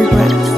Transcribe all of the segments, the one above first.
two breaths.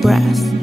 breath.